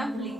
tumbling niya.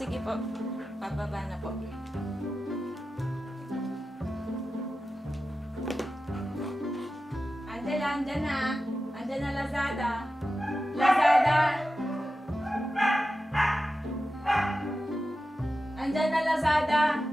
Sige po. Pababa na po. Andyan na, andyan na. Andyan na Lazada. Lazada! Andyan na Lazada.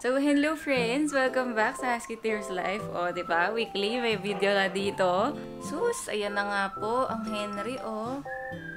So, hello friends! Welcome back sa Husky Tears Life. O, ba? Weekly, may video na dito. Sus, ayan na nga po ang Henry, o.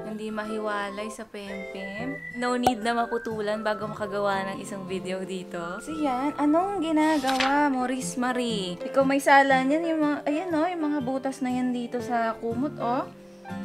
Hindi mahiwalay sa pempem. No need na maputulan bago makagawa ng isang video dito. So yan, anong ginagawa mo, Marie? Ikaw may sala niyan, yung mga, ayan o, yung mga butas na yan dito sa kumot, o.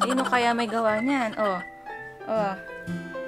Sino kaya may gawa niyan? O. O.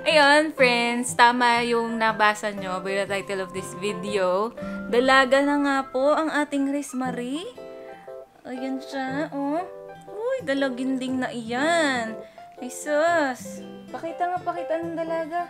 Ayun, friends, tama yung nabasa nyo by the title of this video. Dalaga na nga po ang ating Marie. Ayan siya, oh. Uy, dalaginding na iyan. Ay, sus. Pakita nga, pakita ng dalaga.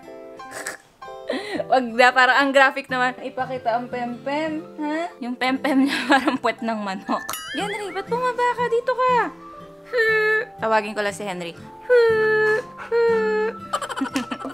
Wag na, parang ang graphic naman. Ipakita ang pempem, ha? Yung pempem niya parang puwet ng manok. Henry, ba't bumaba ka? Dito ka. Tawagin ko lang si Henry.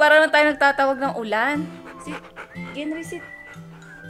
Para na tayo nagtatawag ng ulan. Si Henry, sit.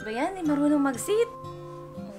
Ba yan? Hindi marunong mag-sit.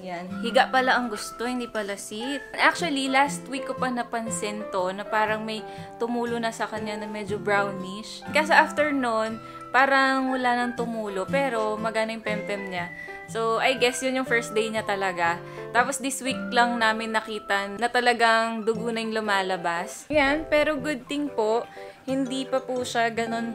Yan. Higa pala ang gusto, hindi pala sit. Actually, last week ko pa napansin to na parang may tumulo na sa kanya na medyo brownish. Kasi after nun, parang wala nang tumulo. Pero magana yung pempem niya. So, I guess yun yung first day niya talaga. Tapos this week lang namin nakita na talagang dugo na yung lumalabas. Yan, pero good thing po, hindi pa po siya ganon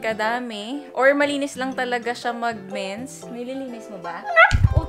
kadami. Or malinis lang talaga siya mag-mens. Nililinis mo ba? Oh.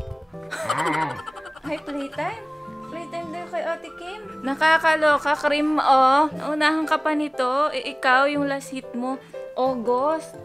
Hi, playtime. Playtime daw kay Ate Kim. Nakakaloka, Krim, oh. Naunahan ka pa nito. E, ikaw, yung last hit mo, August.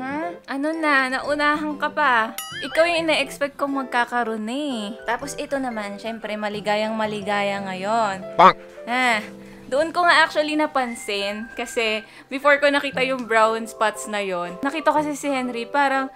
Ha? Ano na? Naunahan ka pa. Ikaw yung ina-expect kong magkakaroon eh. Tapos ito naman, syempre, maligayang maligaya ngayon. Bonk. Ah, doon ko nga actually napansin kasi before ko nakita yung brown spots na yon, nakita kasi si Henry parang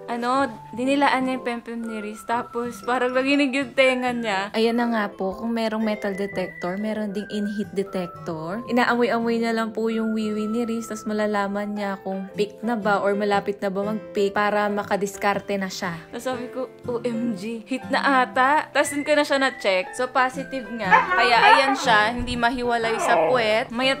ano, dinilaan niya yung pempem ni Riz. Tapos, parang naginig yung tenga niya. Ayan na nga po, kung merong metal detector, meron ding in-heat detector. Inaamoy-amoy niya lang po yung wiwi ni Riz. Tapos malalaman niya kung pick na ba or malapit na ba mag-pick para makadiskarte na siya. Tapos sabi ko, OMG, hit na ata. Tapos dun ko na siya na-check. So, positive nga. Kaya ayan siya, hindi mahiwalay sa puwet. Mayat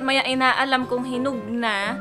maya inaalam kung hinug na.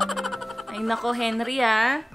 Ay nako, Henry ha.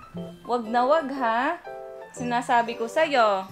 Wag na wag ha. Sinasabi ko sa'yo.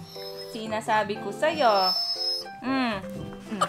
Sinasabi ko sa'yo. Mm. mm.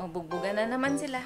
Oh, bugbugan na naman sila.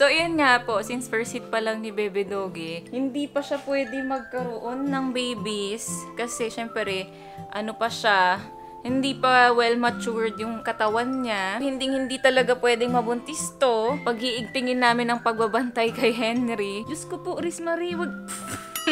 So, yun nga po, since first hit pa lang ni Bebe Doggy, hindi pa siya pwede magkaroon ng babies. Kasi, syempre, ano pa siya, hindi pa well matured yung katawan niya. Hindi hindi talaga pwedeng mabuntis to. Pag-iigtingin namin ang pagbabantay kay Henry. Diyos ko po, Riz wag...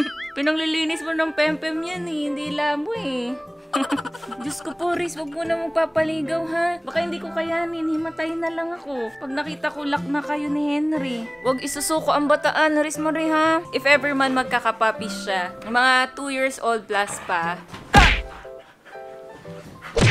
Pinanglilinis mo ng pempem yan eh, hindi lamo eh. Diyos ko po, Riz, wag mo na magpapaligaw ha. Baka hindi ko kayanin, himatay na lang ako. Pag nakita ko lak na kayo ni Henry. Wag isusuko ang bataan, Riz Marie ha. If ever man magkakapapis siya, mga 2 years old plus pa,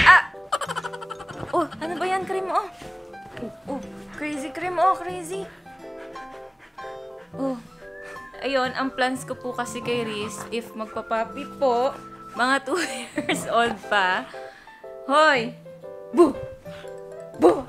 Ah! Oh, ano ba yan, cream? Oh. Oh, oh, crazy cream. Oh, crazy. Ayun, ang plans ko po kasi kay Riz, if magpapapi po, mga 2 years old pa, Hoy! Bu! Bu!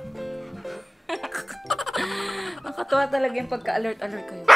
Nakatuwa talaga yung pagka-alert-alert kayo.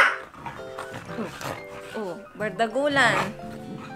Oh, oh, bardagulan.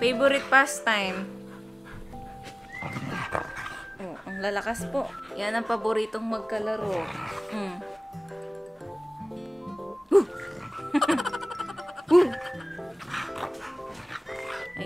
Favorite pastime. Oh, ang lalakas po. Yan ang paboritong magkalaro. Mm.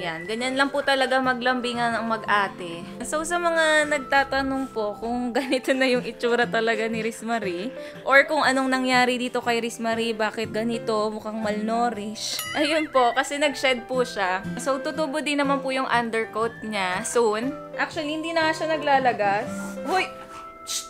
Ayan, ganyan lang po talaga maglambingan ang mag-ate. So, sa mga nagtatanong po kung ganito na yung itsura talaga ni Riz Marie, or kung anong nangyari dito kay Riz Marie, bakit ganito, mukhang malnourished. Ayun po, kasi nag-shed po siya. So, tutubo din naman po yung undercoat niya soon. Actually, hindi na siya naglalagas. Hoy!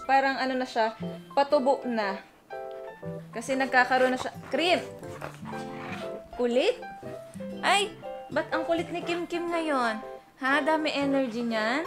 Parang ano na siya, patubo na. Kasi nagkakaroon na siya. Cream! Kulit? Ay, ba't ang kulit ni Kim Kim ngayon? Ha? Dami energy niyan?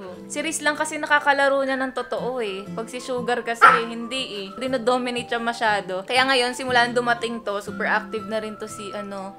Oh. Si Riz lang kasi nakakalaro niya ng totoo eh. Pag si Sugar kasi, hindi eh. Dinodominate siya masyado. Kaya ngayon, simulan dumating to, super active na rin to si, ano,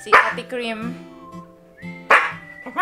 si Ate Cream. Oh,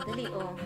dali oh.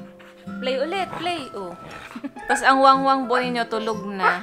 Play ulit, play oh. Tapos ang wang-wang boy niyo tulog na.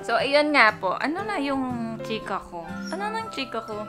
So, ayun nga po. Ano na yung chika ko? Ano na yung chika ko?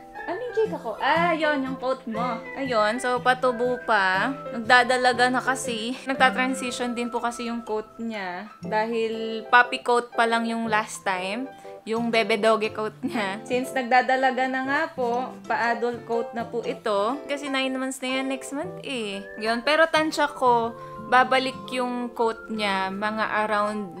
Ano yung chika ko? Ah, yun, yung coat mo. Ayun, so patubo pa. Nagdadalaga na kasi. Nagta-transition din po kasi yung coat niya. Dahil puppy coat pa lang yung last time. Yung bebe doggy coat niya. Since nagdadalaga na nga po, pa-adult coat na po ito. Kasi 9 months na yan next month eh. Yun, pero tansya ko, babalik yung coat niya mga around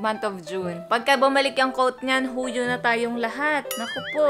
month of June. Pagka bumalik yung coat niyan, huyo na tayong lahat. Naku po,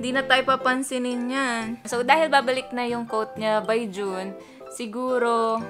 di na tayo papansinin yan. So, dahil babalik na yung coat niya by June, siguro,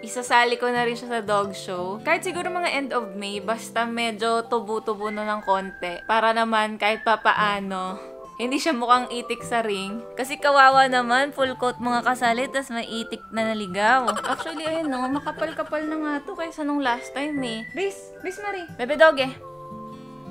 isasali ko na rin siya sa dog show. Kahit siguro mga end of May, basta medyo tubo-tubo na ng konti. Para naman kahit papaano, hindi siya mukhang itik sa ring. Kasi kawawa naman, full coat mga kasali, tas may itik na naligaw. Actually, ayun no, makapal-kapal na nga to kaysa nung last time eh. Riz, Riz Marie, bebe doge.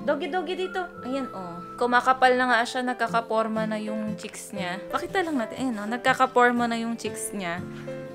Dogi-dogi dito. Ayan, oh. Kumakapal na nga siya, nagkakaporma na yung chicks niya. Pakita lang natin. Ayan, oh. Nagkakaporma na yung chicks niya.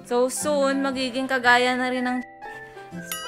So, soon, magiging kagaya na rin ng...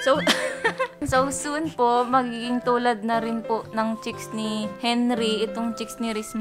So, so soon po, magiging tulad na rin po ng chicks ni Henry, itong chicks ni Riz.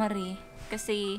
Kasi,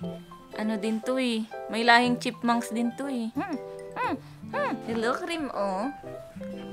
ano din to eh. May lahing chipmunks din to eh. Hmm, hmm, hmm. Hello, Cream, oh.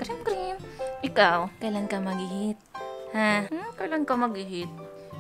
Cream, Cream. Ikaw, kailan ka mag-hit? Ha? Hmm, kailan ka mag-hit?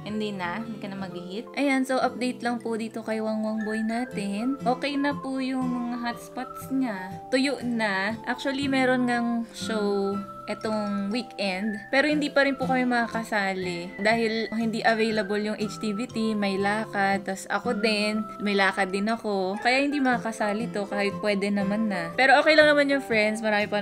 Hindi na, hindi ka na mag-hit. Ayan, so update lang po dito kay Wangwang Boy natin. Okay na po yung mga hotspots niya. Tuyo na. Actually, meron ngang show etong weekend. Pero hindi pa rin po kami makakasali. Dahil hindi available yung HTVT, may lakad. Tapos ako din, may lakad din ako. Kaya hindi makakasali to kahit pwede naman na. Pero okay lang naman yung friends, marami pa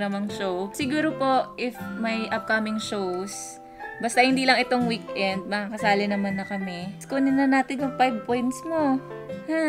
namang show. Siguro po, if may upcoming shows, Basta hindi lang itong weekend, makakasali naman na kami. Kunin na natin yung 5 points mo. Ha?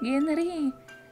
Ganyan na rin.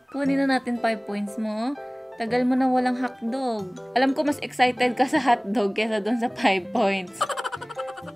Kunin na natin 5 points mo. Tagal mo na walang hotdog. Alam ko mas excited ka sa hotdog kesa doon sa 5 points.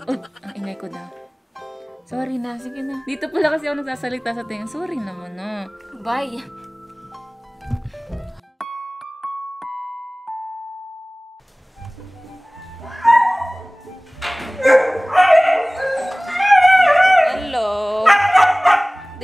oh, ang ingay ko daw. Sorry na, sige na. Dito pala kasi ako nagsasalita sa tingin. Sorry naman na. Bye!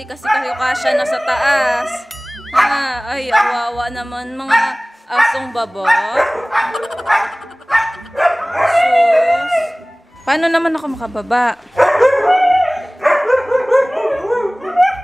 Di kasi kayo kasya nasa taas. Ha, ay, awawa naman mga asong baba. Sus. Paano naman ako makababa?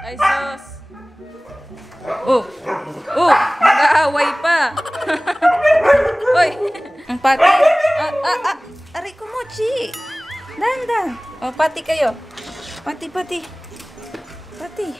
Ay, sus. Oh, oh, mag-aaway pa. Hoy, ang pati. Ah, ah, ah, aray ko mo, Chi. Dan. Oh, pati kayo. Pati, pati. Pati.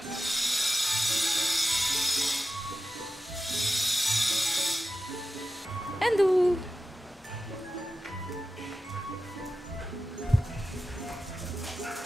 Hello.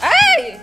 Ay!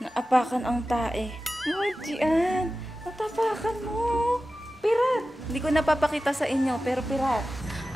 Naapakan ang tae. Mojian, natapakan mo. Pirat. Hindi ko napapakita sa inyo, pero pirat.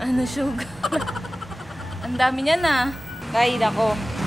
Ano, sugar? ang dami niya na. Kahit ako.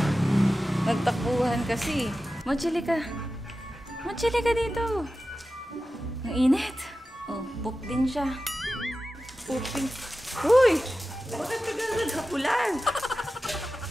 Nagtakbuhan kasi. Mochili ka. Mochili ka dito. Ang init. Oh, book din siya. Pooping. Uy! Bakit ka gano'n hapulan?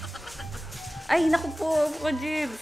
Ay, naku po, po, Jibs.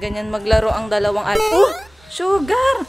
ganyan maglaro ang dalawang alpha. Oh! Sugar!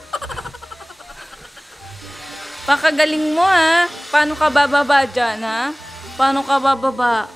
Pakagaling mo ha. Paano ka bababa dyan ha? Paano ka bababa?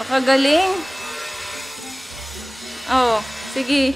Pakagaling. Oh, sige.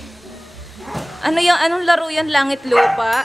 Ano yung anong laro yan? Langit lupa?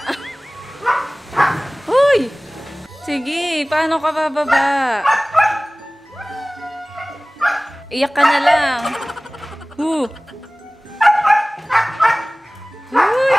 Hoy! Sige, paano ka bababa? Iyak ka na lang. Huh. Huy.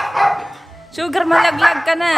Sugar, malaglag ka na.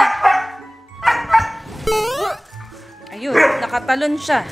Ayun, nakatalon siya.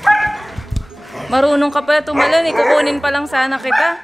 Marunong ka pala tumalon eh. Kukunin pa lang sana kita.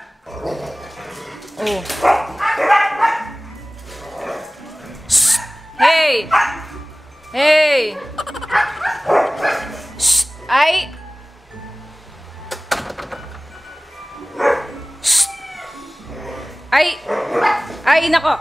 Oh. Hey! Hey! Shh! Ay! Shh! Ay! Ay, nako!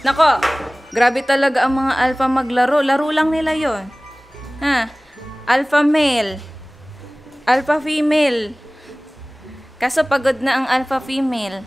Nako! Grabe talaga ang mga alpha maglaro. Laro lang nila yon. Ha? Alpha male. Alpha female. Kaso pagod na ang alpha female.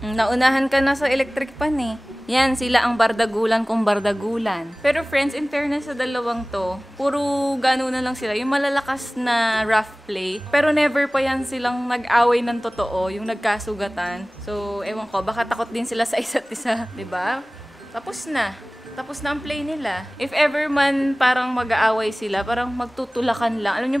Mm, Naunahan ka na sa electric pan eh. Yan, sila ang bardagulan kung bardagulan. Pero friends, in fairness sa dalawang to, puro gano'n na lang sila. Yung malalakas na rough play. Pero never pa yan silang nag-away ng totoo, yung nagkasugatan. So, ewan ko, baka takot din sila sa isa't isa, ba? Tapos na. Tapos na ang play nila. If ever man parang mag-aaway sila, parang magtutulakan lang. Alam niyo,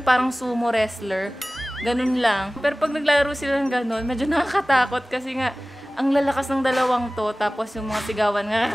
parang sumo wrestler. Ganun lang. Pero pag naglaro sila ng ganun, medyo nakakatakot kasi nga, ang lalakas ng dalawang to, tapos yung mga sigawan, nga,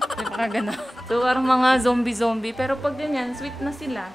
gano'n. So, parang mga zombie-zombie. Pero pag ganyan, sweet na sila.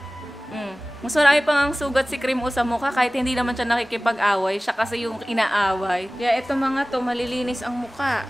Mm. Mas marami pang ang sugat si Cream sa mukha kahit hindi naman siya nakikipag-away. Siya kasi yung inaaway. Kaya ito mga to, malilinis ang mukha.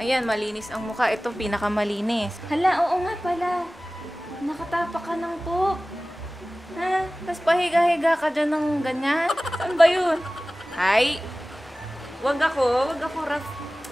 Ayan, malinis ang mukha. Ito, pinakamalinis. Hala, oo nga pala. Nakatapak ka ng poop. Ha? Tapos pahiga-higa ka dyan ng ganyan? Saan ba yun? Ay! Wag ako, wag ako, Raf.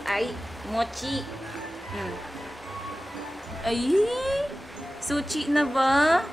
Ay, mochi. Hmm. Ay! Suchi na ba?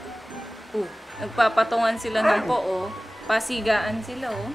Oh, nagpapatungan sila ng po, oh. Pasigaan sila, oh.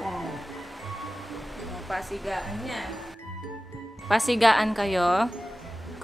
Oh, pasigaan yan. Pasigaan kayo.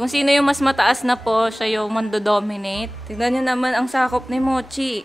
Kung sino yung mas mataas na po, siya yung mandodominate. Tignan nyo naman ang sakop ni Mochi.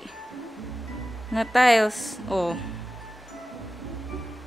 Na tiles. Oh.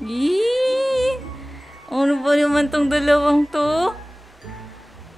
Yee! Ano ba naman tong dalawang to?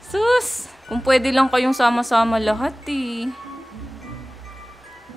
Sus! Kung pwede lang kayong sama-sama lahat eh.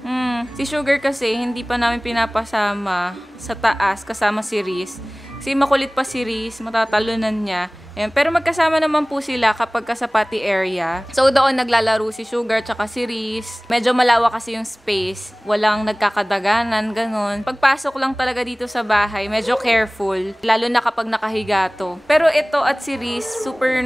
Hmm, si Sugar kasi hindi pa namin pinapasama sa taas kasama si Riz. Kasi makulit pa si Riz, matatalunan niya. Ayan, pero magkasama naman po sila kapag ka sa party area. So doon naglalaro si Sugar tsaka si Riz. Medyo malawak kasi yung space. Walang nagkakadaganan, ganun. Pagpasok lang talaga dito sa bahay, medyo careful. Lalo na kapag nakahiga to. Pero ito at si Riz, super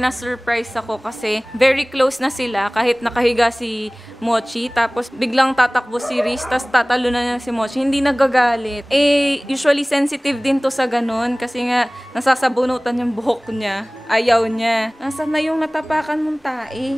na-surprise ako kasi very close na sila kahit nakahiga si Mochi. Tapos biglang tatakbo si Riz, tapos tatalo na si Mochi. Hindi nagagalit. Eh, usually sensitive din to sa ganun kasi nga nasasabunutan yung buhok niya. Ayaw niya. Nasaan na yung natapakan mong tae?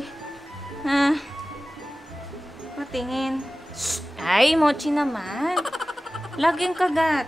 Ha? Patingin. Ay, Mochi naman. Laging kagat.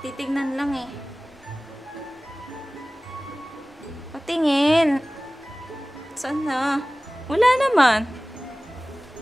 Titignan lang eh. Patingin. Saan na? Wala naman.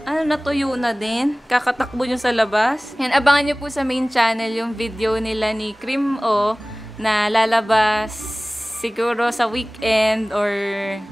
Ano, natuyo na din. Kakatakbo nyo sa labas. Yan, abangan nyo po sa main channel yung video nila ni Cream O na lalabas siguro sa weekend or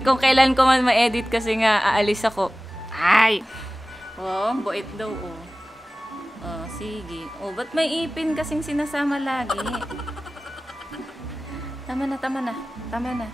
kung kailan ko man ma-edit kasi nga aalis ako. Ay! Oh, buit daw oh. Oh, sige. Oh, ba't may ipin kasing sinasama lagi? Tama na, tama na. Tama na.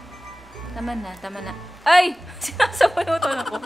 Tama na, tama na. Ay! Sinasabunutan ako.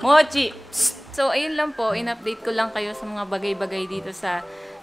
Mochi! Psst! So, ayun lang po. In-update ko lang kayo sa mga bagay-bagay dito sa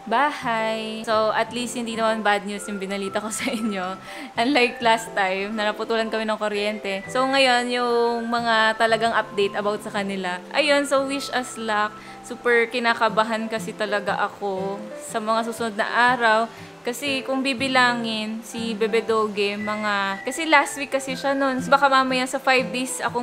bahay. So, at least hindi naman bad news yung binalita ko sa inyo. Unlike last time, na naputulan kami ng kuryente. So, ngayon, yung mga talagang update about sa kanila. Ayun, so wish us luck. Super kinakabahan kasi talaga ako sa mga susunod na araw. Kasi kung bibilangin si Bebe Doge, mga... Kasi last week kasi siya nun. Baka mamaya sa 5 days ako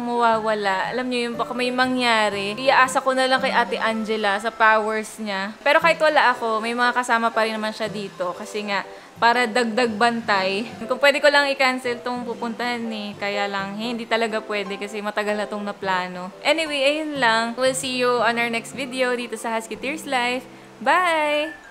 mawawala. Alam niyo yun, baka may mangyari. Iaasa ko na lang kay Ate Angela sa powers niya. Pero kahit wala ako, may mga kasama pa rin naman siya dito. Kasi nga, para dagdag bantay. Kung pwede ko lang i-cancel tong pupuntahan ni, kaya lang, eh, hindi talaga pwede kasi matagal na tong naplano. Anyway, ayun lang. We'll see you on our next video dito sa Husky Tears Life. Bye!